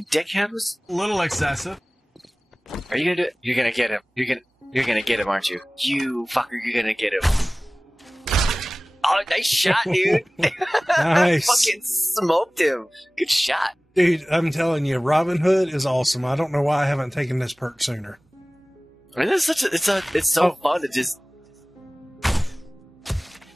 What dickhead was? A little excessive. Are you gonna do it? You're gonna get him. You're gonna you're gonna get him, aren't you? You fucker, you're gonna get him. Oh, nice shot, dude! Nice. Fucking smoked him. Good shot. Dude, I'm telling you, Robin Hood is awesome. I don't know why I haven't taken this perk sooner. I mean, it's such a, it's a, it's so Oh. fun to just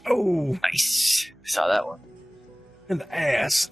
Oh, nice. Saw that one. in the ass.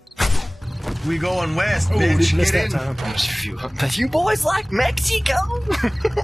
We going west, Oh, bitch. didn't miss Get that in. time. You, you boys like Mexico?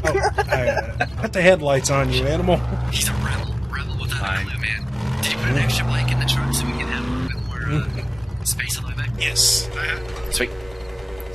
Oh, uh, put the headlights on you, animal. He's a rebel, rebel without Fine. a clue, man. Did you put an extra bike in the truck so we can have a little bit more uh, space on the way back? Yes, I have, Sweet,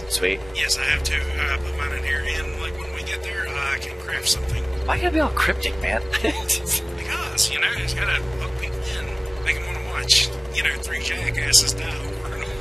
sweet. yes, I have to uh, put mine in here, and like when we get there, I can craft something Why you gotta be all cryptic, man? because you know it's gotta hook people in, make them want to watch. You know, three jackasses die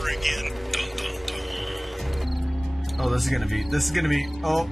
over again. Dun dun dun. Oh, this is gonna be. This is gonna be. Oh,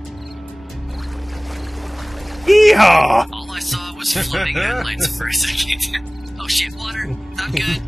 Yeehaw! All I saw was floating headlights for a second. oh shit, water. Not good.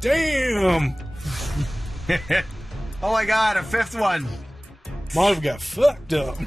Damn! oh my god, a fifth one. Marv got fucked up.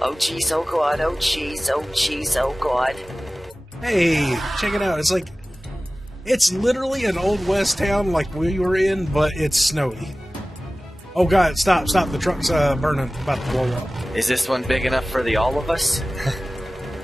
oh jeez, oh god, oh jeez, oh jeez, oh god. Hey, check it out. It's like, it's literally an old west town like we were in, but it's snowy. Oh god, stop, stop. The truck's uh, burning, about to blow up. Is this one big enough for the all of us?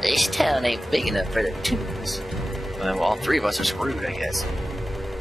This town ain't big enough for the two of us. Well, all three of us are screwed, I guess.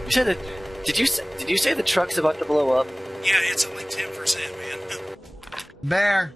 You said that. Did you did you say the truck's about to blow up? Yeah, it's only ten percent, man. Bear.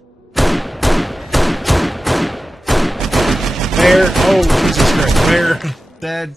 Bear, oh Jesus Christ, bear. Dead.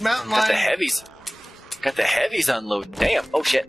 Mountain Got the heavies. Got the heavies unloading. Damn. Oh shit.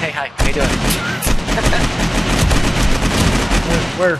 Hey, hi. How you doing? Where?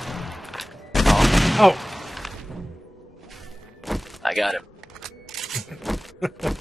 Oh, I got him.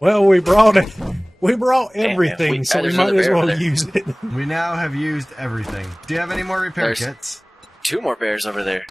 well, we brought it. We brought everything, we- so we might as well use it. We now have used everything. Do you have any more repair There's- kits? Two more bears over there.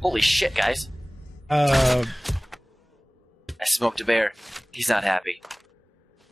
Holy shit, guys. Uh, I smoked a bear. He's not happy.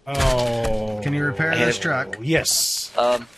oh. Can you repair this it. truck? Yes. Um,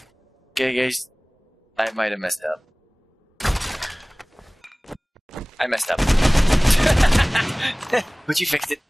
okay, guys. I might have messed up. I messed up. but you fixed it.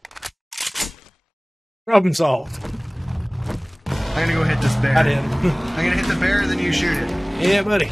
Problem solved. I'm gonna go hit this bear. I did. I'm gonna hit the bear, then you shoot it. yeah, buddy.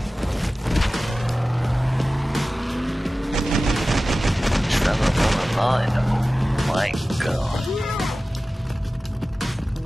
My god.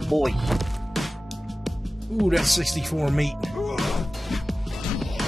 Boy. Ooh, that's 64 meat.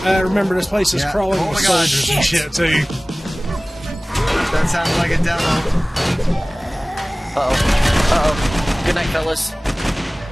I remember this place is Yeah. crawling Oh with my God, soldiers and shit too. That sounds like a demo. Uh oh. Uh oh. Good night, fellas.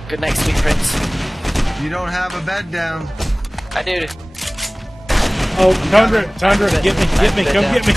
Good night, sweet prince. You don't have a bed down. I do. Oh, Tundra, Tundra, get me, get me, come get me.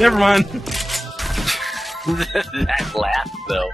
Never mind. that laugh, though.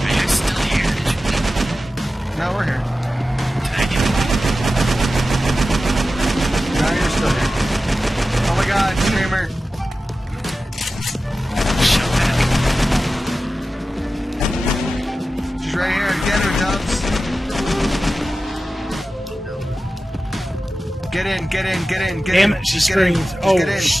in, get in, get in, get Damn in. it, she Just get oh, in. screamed. Just Oh, get in. sh-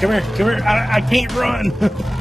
come here, come here. I, I can't run.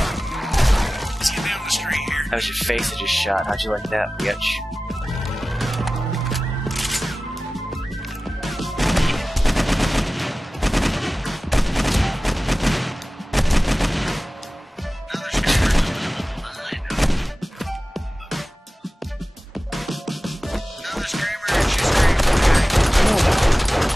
Let's get down the street here. That was your face I just shot. How'd you like that, bitch?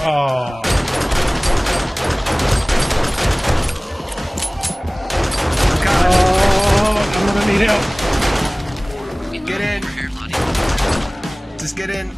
Oh, God. oh, I'm gonna need help. Get in. Over here, Lottie. Just get in.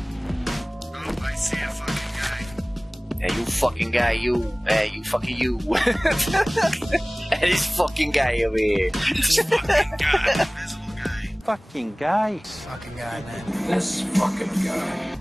Oh, I see a fucking guy. Hey, you fucking guy, you. Hey, you fucking you. and this fucking guy over here. This fucking guy, invisible guy. fucking guy. Fucking guy, man. This fucking guy.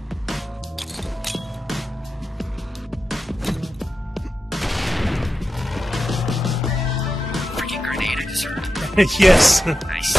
yes. Nice.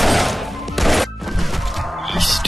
East.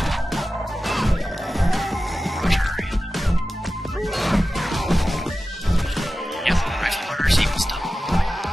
Yep, rifle orders equal stuff.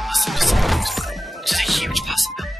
Listen to Which is a huge possibility.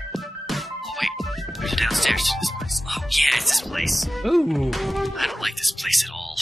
Oh wait, there's a downstairs to this place. Oh yeah, it's this place. Ooh. I don't like this place at all.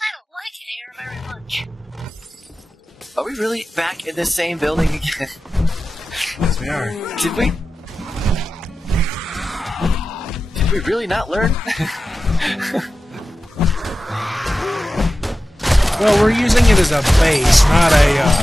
I don't like it here very much. Are we really back in the same building again? Yes, we are. Did we? Did we really not learn? Well, we're using it as a base, not a. Uh,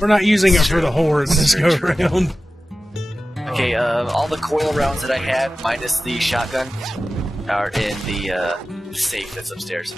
we're not using it for the horde this go around. Okay, um, all the coil rounds that I had, minus the shotgun, are in the uh, safe that's upstairs.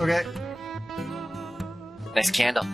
Okay. Nice candle.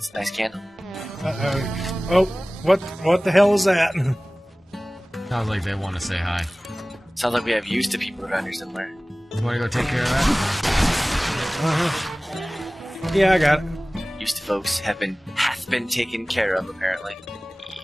It's a nice candle. Uh-oh. Oh, what? What the hell is that? Sounds like they want to say hi. Sounds like we have used to people around here somewhere. You want to go take care of that? Uh-huh. Yeah, I got it. Used to folks have been hath been taken care of apparently.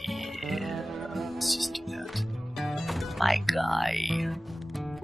Yeah, let's just do that. My guy.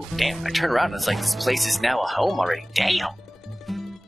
Ooh, damn! I turn around and it's like this place is now a home already. Damn.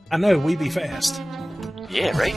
I know we be fast. Yeah, right.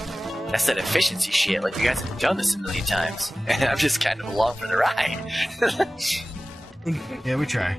That's that efficiency shit. Like you guys have done this a million times, and I'm just kind of along for the ride. Yeah, we try.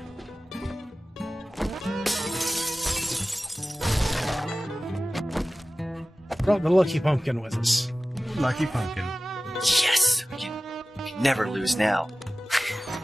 Brought the lucky pumpkin with us. Lucky pumpkin. yes, we can, we can never lose now.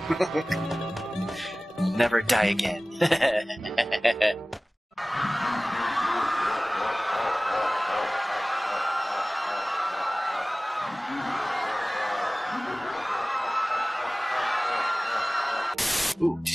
never die again.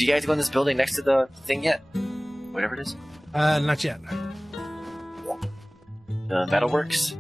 you guys go in this building next to the thing yet? Whatever it is. Uh, not yet. The metalworks.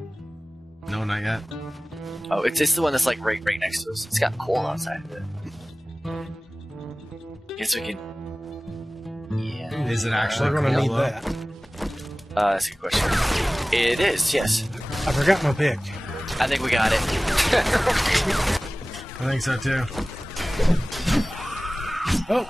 No, not yet. Oh, it's, it's the one that's like right right next to us. It's got coal outside of it. Guess we can. Yeah. Is it actually We're gonna need though? that. Uh, that's a good question. It is, yes. I forgot my pick. I think we got it. I think so too. Oh.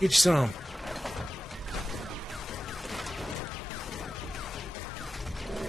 Get you some.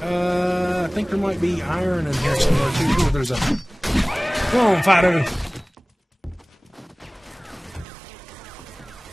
Uh, I think there might be iron in here somewhere too. There's a. Come on, Fido. Get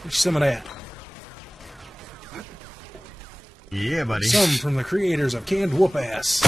you some of that. Yeah, buddy. Some from the creators of Canned Whoop Ass.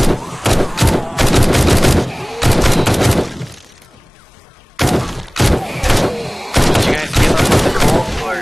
Did you guys give up on the coal? Or...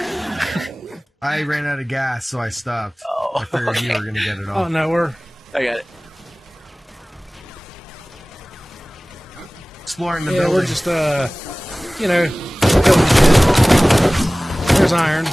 I ran out of gas, so I stopped. Oh, I figured you were gonna get it all. Oh no, we're I got it. Exploring the yeah, building. we're just uh, you know. There's iron.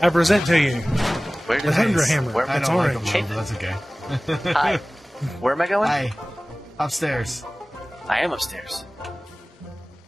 I present to you Where the did I... Thunder Hammer. Where, I It's don't like them, though, that's okay. Hi. Where am I going? Hi. Upstairs. I am upstairs.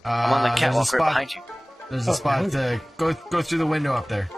Uh, I'm on the there's a catwalk right spot- behind you. There's a Oh, spot okay. to go go through the window up there.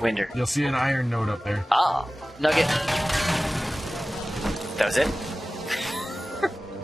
Winder. You'll see an iron node up there. Ah, nugget. That was it.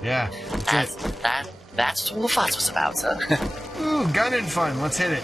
Yeah. That's that. That's what the fuss was about, son. Ooh, gun and fun. Let's hit it.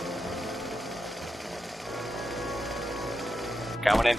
Going in.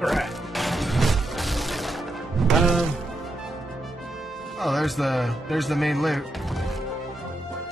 Right. Um. Oh, there's the there's the main loot.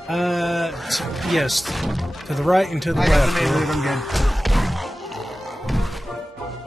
Uh. t- yes. To the right and to the I got the left. main loot. I'm good.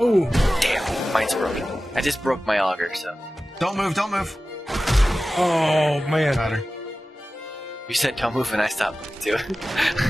Oh. Damn, mine's broken. I just broke my auger, so. Don't move. Don't move. Oh man. Got her. You said don't move and I stopped too.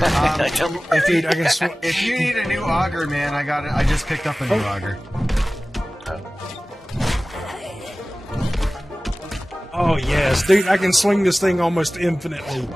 Um, Like, don't. Dude, I can sw- If you need a new auger, man, I got it. I just picked up a new Oh. auger. Oh yes, dude! I can swing this thing almost infinitely.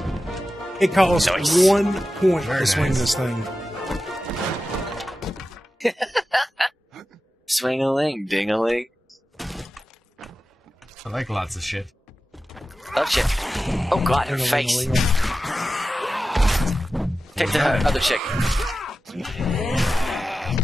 It costs Nice. one point Very to swing nice. this thing. Swing a ling, ding a ling. I like lots of shit. Oh shit. Oh god, her face. Take the other chick.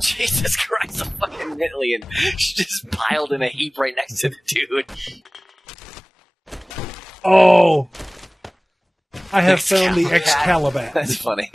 Jesus Christ, a fucking million. She just piled in a heap right next to the dude. Oh, I have found the Excalibur. Excalibur, That's funny.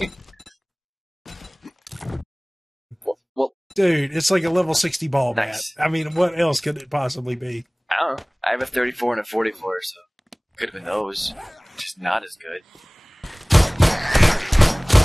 Well, well, dude. It's like a level sixty ball Nice. bat. I mean, what else could it possibly be? I don't know. I have a 34 and a 44, so could have been those. Just not as good.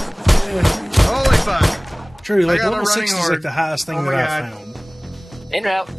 Holy fuck! True, like level sixty is like the highest thing Oh that I God. found. In route.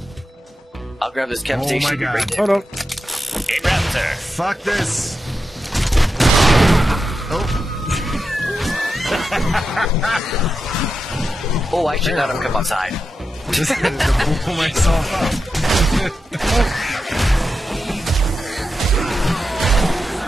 I'll grab this cap Oh station. my and be God. right there. Hold on. En route, sir. Fuck this! Oh, Oh, I should not have come outside. just to pull myself up.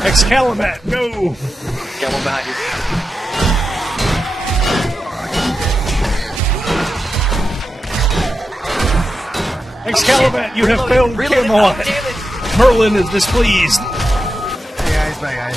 Excalibur, go! Got one behind you. Excalibur, you have Reload, failed reload. Camelot. Merlin is displeased. Hey guys, bye guys.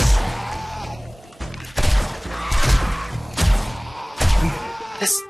This.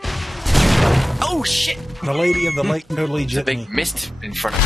Oh shit! The lady of the lake totally There's a big me. mist in front of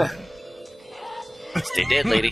me. Stay dead, lady.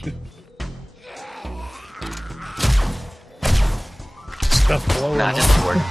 Stuff blowing Nah, just the word.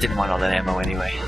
Didn't want all that ammo anyway.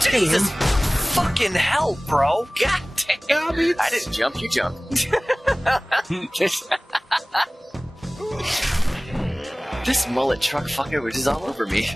Jesus fucking hell, bro! God damn! I didn't jump, you jumped. This mullet truck fucker was just all over me.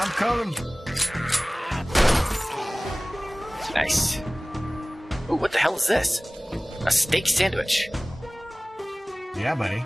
I'm coming. Nice. Ooh, what the hell is this? A steak sandwich. Yeah, buddy.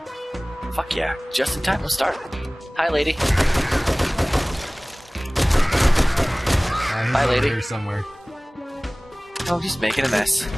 Fuck yeah. Just in time, we'll start. Hi, lady. Uh, he's Bye, lady. Here somewhere. Oh, just making a mess.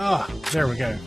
Ah, there we go.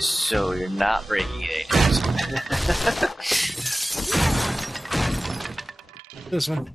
So you're not breaking it. This one.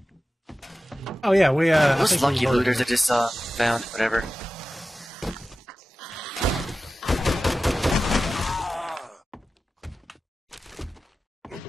Oh yeah, we uh. I Those think we lucky looters I just saw, found, whatever.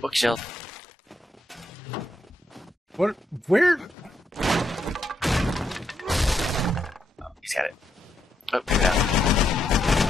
Bookshelf. What? Where? He's got it. Oh, pick it out.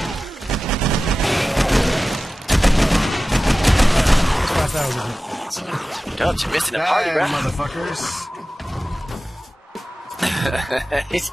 Five thousand. Don't, you're missing a party, Hey, bro. motherfuckers. He's-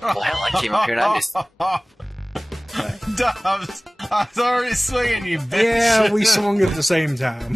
well, hell, I came up here and I just. Dubs, I was already swinging you, bitch. Yeah, we swung at the same time.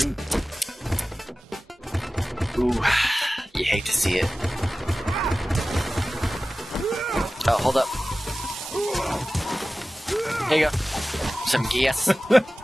Ooh, you hate to see it. Oh, hold up. Here you go. Some gas.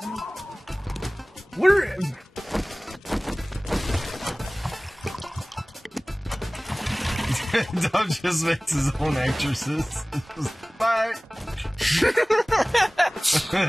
Dub just makes his own exorcist. Bye.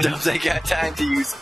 Dubs ain't got time to use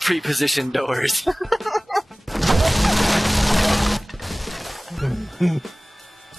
pre-positioned doors.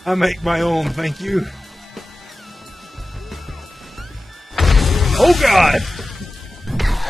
I make my own. Thank you. Oh God!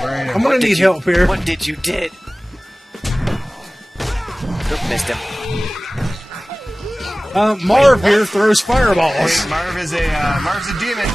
Right I'm gonna need you- help here. What did you did? Oop, missed him. Uh, Marv here throws fireballs. Hey, Marv is a uh, Marv's a demon.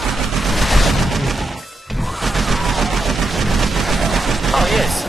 Oh, yes.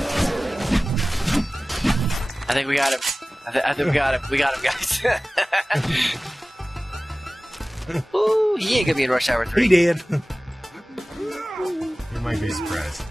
I think we got him. I, th- I think we got him. We got him, guys. Ooh, he ain't gonna be in Rush Hour 3. He did. You might be surprised.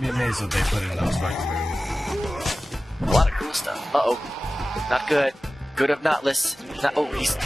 Be amazed what they put in those fucking movies. A lot of cool stuff. Uh oh. Not good. Good of notless. Not, oh, he's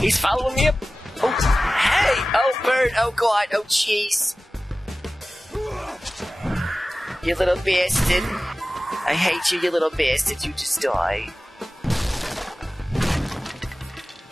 he's following me up. Oh, hey! Oh, bird! Oh, God! Oh, jeez! You little bastard! I hate you, you little bastard! You just die.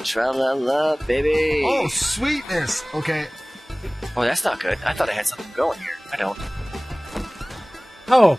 Tra la la, baby! Oh, sweetness! Okay. Oh, that's not good. I thought I had something going here. I don't. Oh.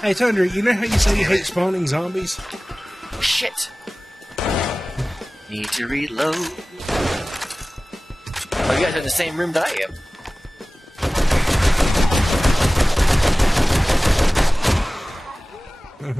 Hey, Tundra, you know how you say you hate spawning zombies? Shit! Need to reload. Oh, you guys are in the same room that I am. What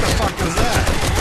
the fuck was that?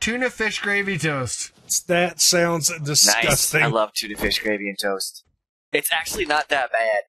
Tuna fish gravy toast. That sounds disgusting. Nice. I love tuna fish gravy and toast. It's actually not that bad.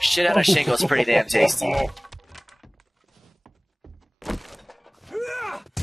Shit out of shingle is pretty damn tasty.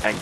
I, I'm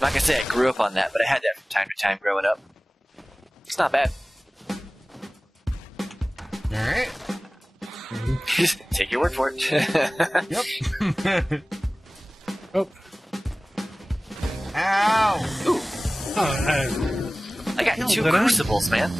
not gonna say I grew up on that, but I had that from time to time growing up. It's not bad. Alright. Take your word for it. Yep. oh, Ow! oh uh, I got two did I? crucibles, man.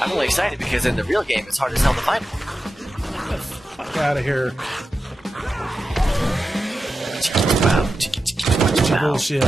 I'm really excited because in the real game, it's hard as hell to find them. fuck out of here. Wow, wow. Bullshit.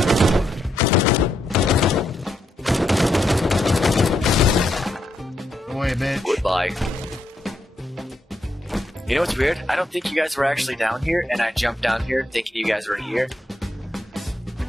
Boy, bitch. Goodbye. You know what's weird? I don't think you guys were actually down here, and I jumped down here thinking you guys were here,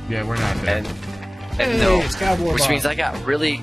Yeah, we're not dead. and and Hey, no, it's Cowboy which Bob. means I got really,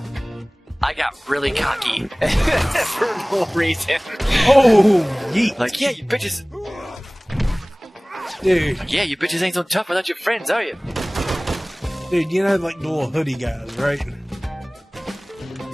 I got really cocky for no reason. Oh, yeet. Like, yeah, you bitches, Dude, yeah, you bitches ain't so tough without your friends, are you? dude, you know, like the little hoodie guys, right?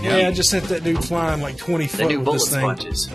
Yeah, I just sent that dude flying like 20 The foot new with bullet this thing. sponges.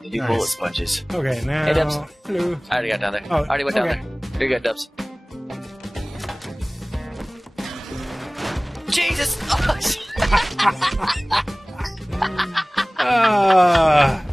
The new Nice. bullet sponges. Okay, now. Hey, Dubs. Hello. I already got down there. Oh, I already went okay. down there. Here you go, Dubs. Jesus! Ah, you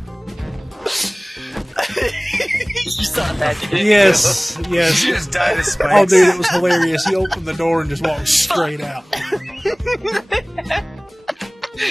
that, didn't yes, She yes. just died of spite. Oh, dude, it was hilarious. He opened the door and just walked straight out.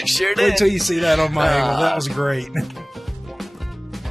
Sure did. Wait till you see that on my angle. That was great.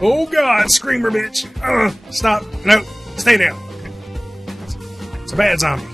Oh God, screamer bitch! Uh, stop! No, stay down. It's a bad zombie.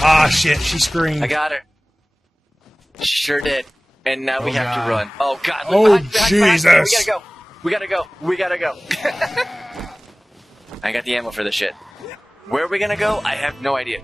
Ah, shit! She screamed. I got her. Sure did. And now we Oh, have God. to run. Oh God! Oh, look, behind, behind, behind. Jesus. We gotta go. We gotta go. We gotta go. I got the ammo for this shit. Where are we gonna go? I have no idea.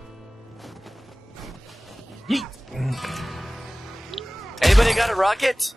Yeet. Anybody got a rocket?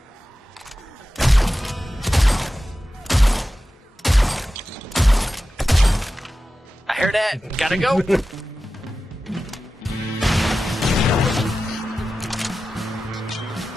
I heard that. Gotta go.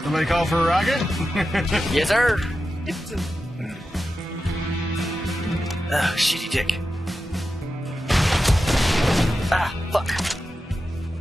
Somebody call for a rocket? yes, sir. Oh, shitty dick. Ah, fuck.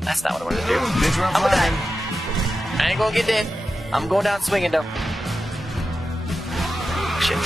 That's not what I wanted to do. I'm gonna flying. I ain't gonna get in. I'm going down swinging though. Shit.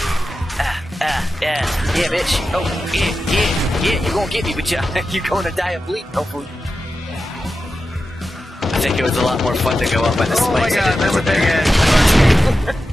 Ah, ah, yeah, yeah, bitch. Oh, yeah, yeah, yeah. You're gonna get me, but you, you're gonna die of bleeding, hopefully. I think it was a lot more fun to go up by the Oh my spikes. god, that's a big head.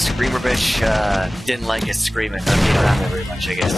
Screamer bitch uh, didn't like us screaming. Not around there very much, I guess.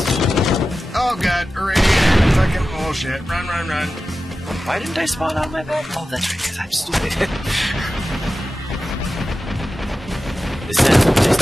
Oh god, irradiator. Fucking bullshit. Run, run, run. Why didn't I spawn on my back? Oh, that's right, because I'm stupid. this sounds just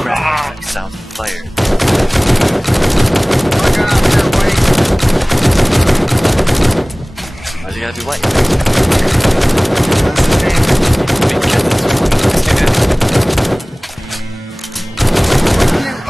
crack sounds of fire. Oh god, out there, wait. Why's it gotta be white? That's the. Because it's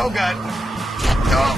Oh god. Oh.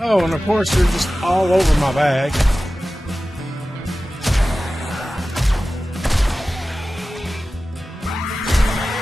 Oh, and of course they're just all over my bag.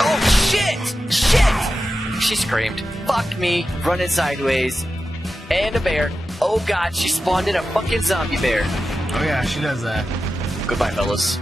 Oh shit! Shit! She screamed, fuck me, running sideways. And a bear. Oh god, she spawned in a fucking zombie bear. Oh yeah, she does that. Goodbye, fellas.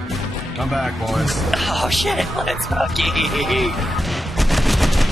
Come back, boys. Oh shit, let's fucking.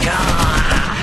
God.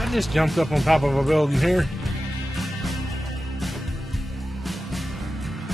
I just jumped up on top of a building here.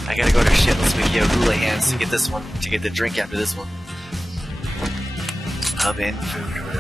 I gotta go to shit shitless Mikio Hula Hands to get this one, to get the drink after this one. Oven, food,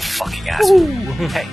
fucking asshole. Hey,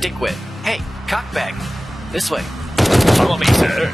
dickwit. Hey, cockbag. This way. Follow me, sir.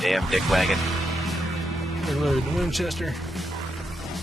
Damn dick wagon. Reload the Winchester.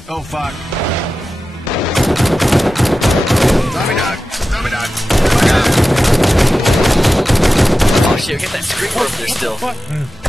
Oh fuck. Zombie dog. Zombie dog. Oh shit, get that screamer over there still. What? Hmm.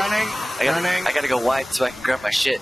Wide. Running. I gotta, Running. I gotta go wide so I can grab my shit.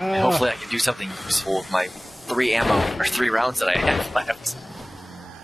And Uh, hopefully I can do something useful with my three ammo, or three rounds that I have left.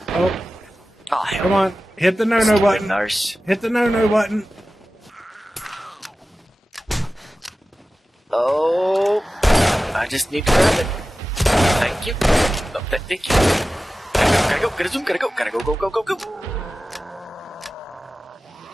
oh, Oh, hell. come on. Hit the no-no button. Nurse. Hit the no-no button. Oh, I just need to grab it. Thank you. Th- thank you. Gotta go, gotta go, gotta zoom, gotta go, gotta go, go, go, go, go.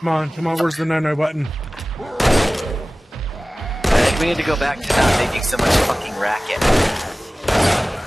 Come on, come on. Where's the no-no button? I think we need to go back to not making so much fucking racket.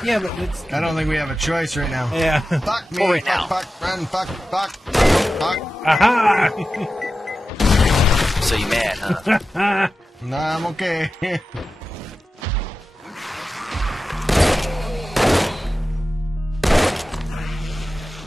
Yeah, but it's I don't think we have a choice right now. yeah. Fuck me. Forward fuck, now. fuck, run, fuck, fuck, fuck. Aha! So you mad, huh? Nah, I'm okay.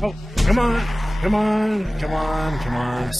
oh, come on, come on, come on, come on.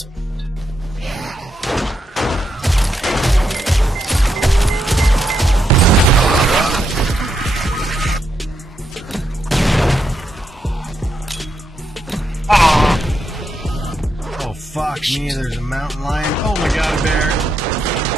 Fuck me, there's a mountain lion. Oh my god, a bear.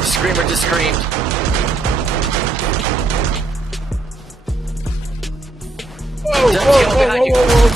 Screamer just screamed. Whoa, whoa, whoa, whoa, whoa,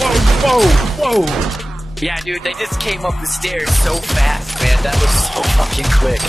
whoa, whoa, whoa. Yeah, dude, they just came up the stairs so fast, man. That was so fucking quick.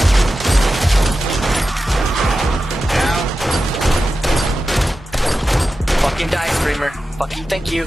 Fucking die, Screamer. Fucking thank you.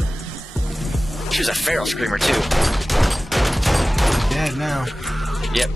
She was a feral Screamer, too. Dead now. Yep.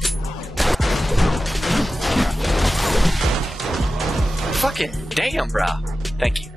Fucking damn, bro. Thank you.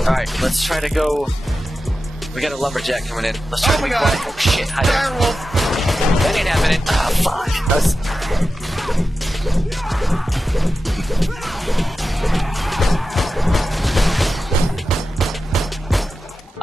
Alright, let's try to go. We got a lumberjack coming in. Let's try Oh to my God. Oh shit, hi there. Direwolf. That ain't happening. Ah, fuck. That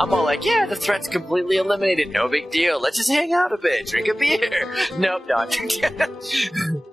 I'm all like, yeah, the threat's completely eliminated. No big deal. Let's just hang out a bit, drink a beer. Nope, not.